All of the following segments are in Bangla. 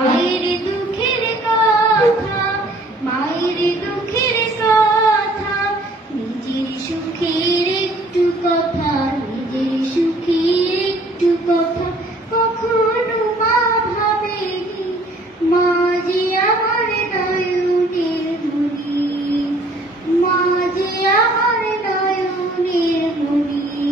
মায়ের দুঃখের কথা মায়ের দুঃখের কথা নিজের সুখের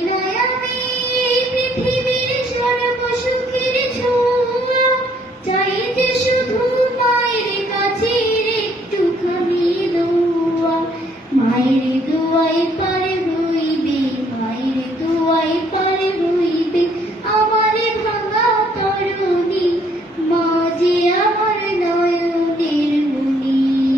নয়নে পৃথিবী